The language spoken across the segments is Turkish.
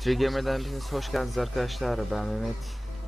Trigger'den hepiniz hoş geldiniz arkadaşlar. Ben Mehmet.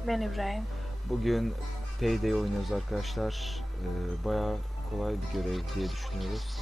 Ben İbrahim. Bugün Payday oynuyoruz arkadaşlar. Ee, bayağı kolay bir görev diye düşünüyoruz.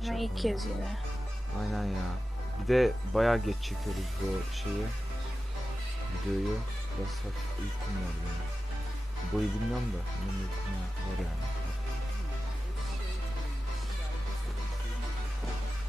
Çakmadı. ilk kez yine. Aynen ya. Bir de bayağı geç çekiyoruz bu şeyi. Videoyu. Biraz hafif uykum var benim. Boyu bilmiyorum da. Var yani.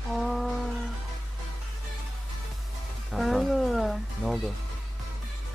Aa, Tamam, tamam. oğlum. Ne oldu?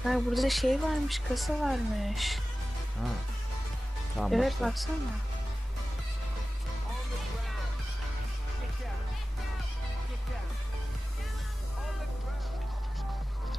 Ha, burada şey varmış, kasa varmış. Ha. Tamam evet başla. baksana.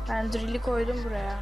Ben drill'i koydum buraya.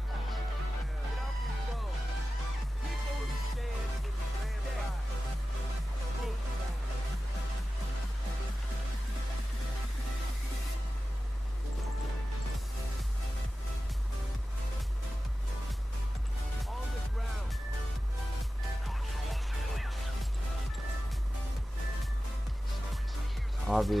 Abi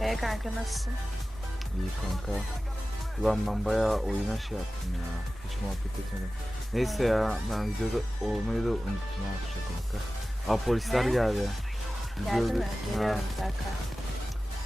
E kanka nasılsın? iyi kanka. Ulan ben bayağı oyuna şey yaptım ya. Hiç muhabbet etmedim. Neyse ya ben videoda olmayı da unuttum şaka maka. Aa polisler Ne? geldi. Geldi mi? ha, Geliyorum bir dakika.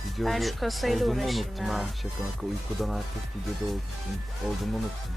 videoda Ben şu kasayla uğraşayım unuttum ya. ha şaka maka. Uykudan artık videoda ol- olduğumu unuttum.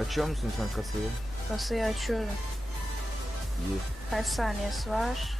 Açıyor musun sen kasayı? Kasayı açıyorum. İyi. Kaç saniyesi var?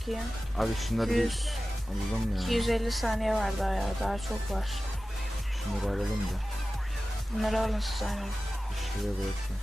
Bakayım. Abi şunları bir 200, alalım ya. 250 saniye var daha ya. Daha çok var. Şunları alalım da. Bunları alın siz aynen. Bir Şuraya bırakayım.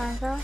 Kanka?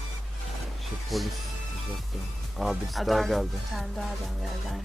Şey polis uzakta. Aa birisi daha geldi. bir tane daha adam geldi aynen.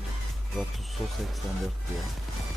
Ratusso 84 diyor.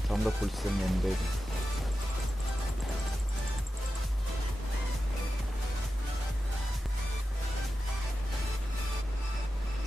Tam da polislerin yanındaydım.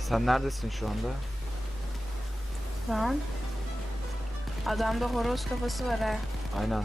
Sen neredesin şu anda? Lan. Adamda horoz kafası var ha. Aynen.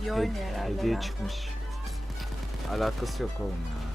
İyi oynuyor herhalde. Hediye çıkmış. Alakası yok oğlum ya.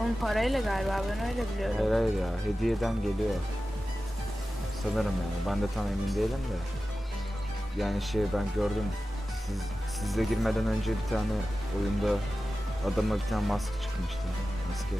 Onun parayla galiba ben öyle biliyorum. Hayır hayır ya hediyeden geliyor. Sanırım yani ben de tam emin değilim de. Yani şey ben gördüm siz, sizle girmeden önce bir tane oyunda adama bir tane maske çıkmıştı. Maske.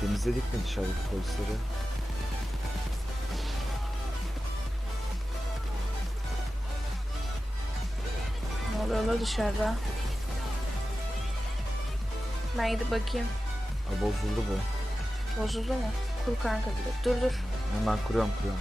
Temizledik mi dışarıdaki polisleri? Dışarıda? Ben gidip bakayım. Ha, bozuldu bu. Bozuldu mu? Kur kanka de. Dur dur. Hemen kuruyorum kuruyorum.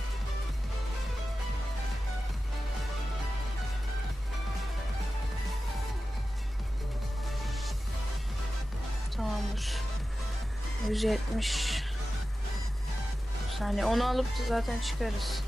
Tamamdır. 170 Bir saniye onu alıp da zaten çıkarız.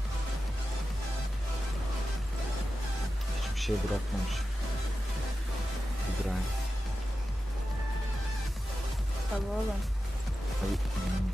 Hiçbir şey bırakmamış. İbrahim. Tabii oğlum. Abi,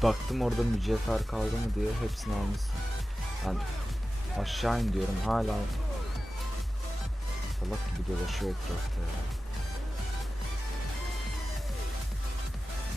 baktım orada mücevher kaldı mı diye hepsini almışsın. Ben aşağı in diyorum hala salak gibi dolaşıyor etrafta ya.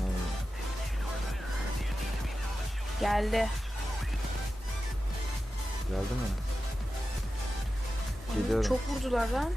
Oluyor? Geldi. Geldi mi? Oğlum Geliyorum. Çok vurdular lan.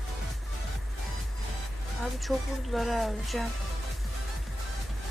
Abi çok vurdular ha öleceğim.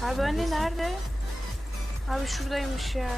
Abi anne nerede? Abi şuradaymış ya.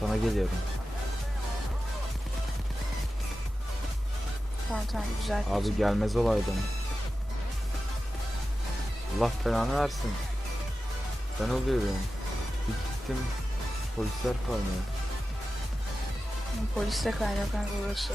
Sana geliyorum. Tamam tamam güzel. Abi gelmez olaydım. Allah belanı versin. Ben oluyorum. Bir gittim polisler kalmıyor. Polisle kaynak kanka burası.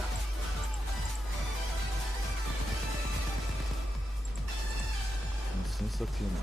Nasıl satayım?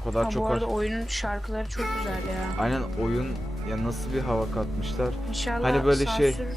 O kadar Ha, çok bu var. arada oyunun şarkıları çok güzel ya. Aynen oyun ya nasıl bir hava katmışlar. İnşallah Hani böyle şey- sansür-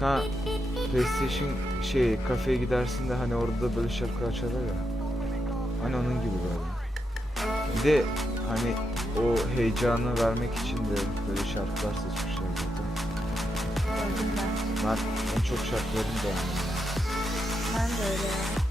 Ha PlayStation şey kafeye gidersin de hani orada böyle şarkı açarlar ya. Hani onun gibi böyle. Bir de hani o heyecanı vermek için de böyle şarkılar seçmişler zaten. Öldüm ben. Ben en çok şarkılarını beğendim. Ben de öyle ya.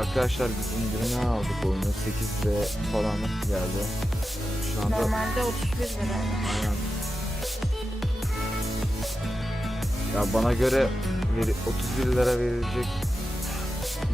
Arkadaşlar biz indirime aldık oyunu 8 lira falan geldi. Şu anda Normalde 31 liraymış. aynen. Ya bana göre veri- 31 lira verilecek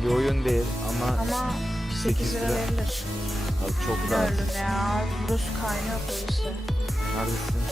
bir oyun değil ama Ama 8 8 lira lira. verilir. abi çok Bir daha. öldüm ya. Burası kaynıyor polise. Neredesin?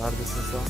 Neredesin sen?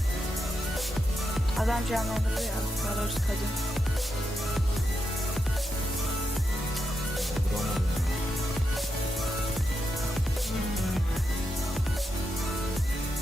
Adam canlandırıyor ya. Daha doğrusu kadın.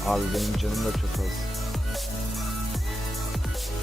Abi benim canım da çok az.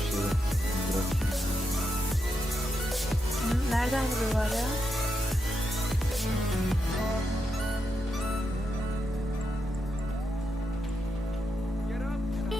Şey bırakayım. Hı, Nereden vuruyorlar ya?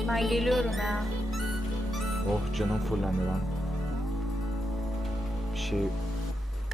Ben geliyorum ya. Oh canım fullendi lan. Bir şey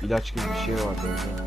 ilaç gibi bir şey vardı orada.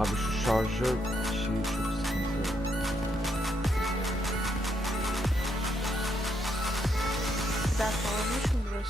Abi şu şarjör şeyi çok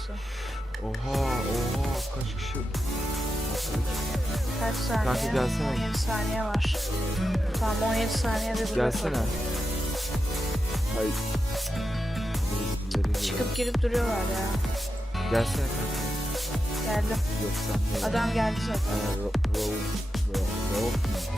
burası? Oha oha kaç kişi? Kaç saniye? Kanka gelsene. 17 saniye var. Tamam 17 saniyede burada Gelsene. Hayır. Çıkıp girip duruyorlar ya. Gelsene kanka. Geldim. Yok sen. Adam geldi zaten. Aynen Ro Ro Ro Ro mu?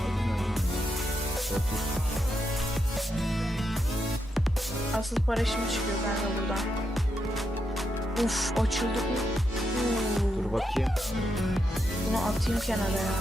Adı ne lan? Rotus. Asıl para şimdi çıkıyor kanka buradan. Uf açıldı. Uf. Dur bakayım. Bunu atayım kenara ya.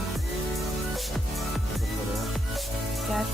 Var. Gel.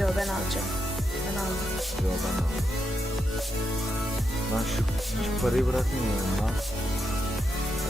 Yo ben alacağım. Ben aldım. Yo ben aldım. Lan şu, şu parayı bırakmıyorum lan.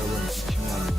Oğlum içim yandı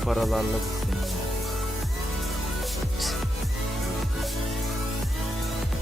bu paralarla biz seni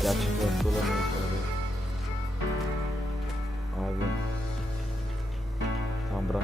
Gerçek hayatta olamayız abi. Tamam bırak.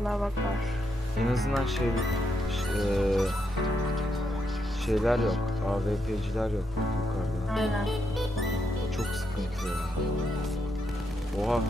Allah bak var. En azından şey, ş- eee, şeyler yok. AWP'ciler yok yukarıda. Aynen. O çok sıkıntı ya. Oha.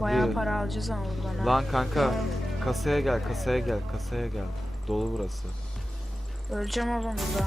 Bayağı Abi para alacağız ama buradan. lan kanka kasaya gel kasaya gel kasaya gel. Dolu burası. Öleceğim oğlum burada.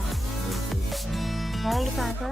Ne oldu kanka?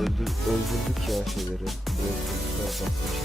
Öldür, öldürdük ya şeyleri. Direkt polisler basmış.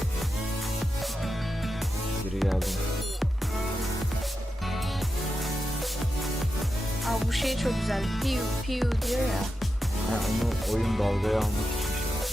Geri geldim. Aa bu şey çok güzel. Piu piu diyor ya. Ha, onu oyun dalgaya almak için şey yapmış.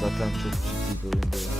Zaten çok ciddi bir oyun değil.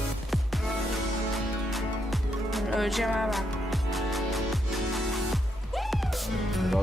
Öleceğim ben.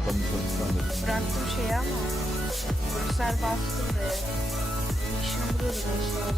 Polisten de Bıraktım şeyi ama. Polisler bastı buraya. Bir kişinin burada lazım.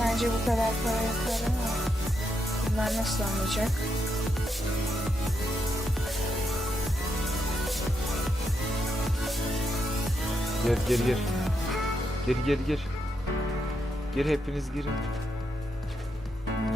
Bence bu kadar para yeter ama bunlar nasıl anlayacak? Gir gir gir. Gir gir gir. Gir hepiniz girin.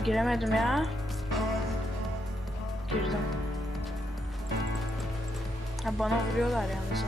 Giremedim ya. Girdim. Ha, bana vuruyorlar yalnız.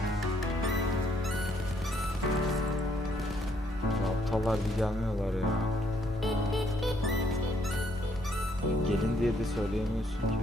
aptallar bir gelmiyorlar ya. Gelin diye de söyleyemiyorsun ki.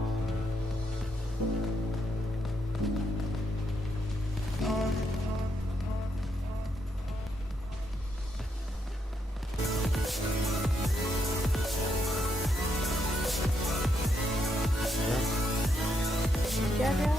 Gel ya.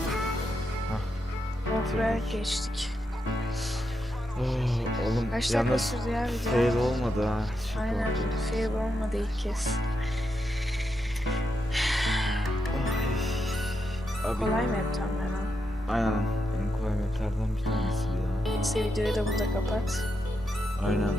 Hah, geçtik. Oh, oğlum Kaç dakika yalnız sürdü ya video? fail olmadı ha. Şaka Aynen. oldu. Fail olmadı ilk kez. Abi, Kolay mı yapacağım ben onu? Aynen. En kolay maplerden bir tanesi ya. Neyse videoyu da burada kapat. Aynen.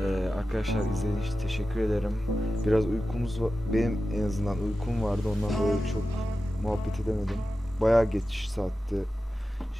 Ee, arkadaşlar izlediğiniz için teşekkür ederim. Biraz uykumuz var. Benim en azından uykum vardı. Ondan dolayı çok muhabbet edemedim. Bayağı geç saatte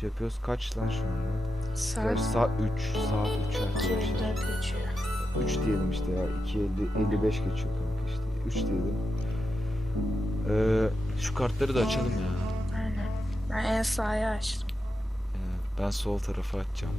şey yapıyoruz. Kaç lan şu anda? Saat? Saat 3. Saat 3 arkadaşlar. 2.24 geçiyor. 3 diyelim işte ya. 2.50 55 geçiyor kanka işte. 3 diyelim. Ee, şu kartları da açalım ya. Aynen. Ben en sağa açtım. Ee, ben sol tarafa açacağım.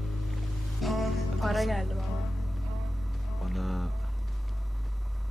Hadi Para sen- geldi bana. Bana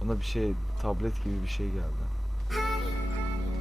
bana bir şey tablet gibi bir şey geldi.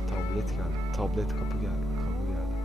Tablet geldi. Tablet kapı geldi. Kapı geldi.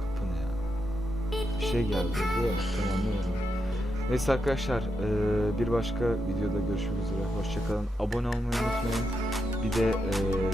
Kapı ne ya? Bir şey geldi değil mi? Tam anlamadım. Neyse arkadaşlar eee, bir başka videoda görüşmek üzere. Hoşçakalın. Abone olmayı unutmayın. Bir de eee,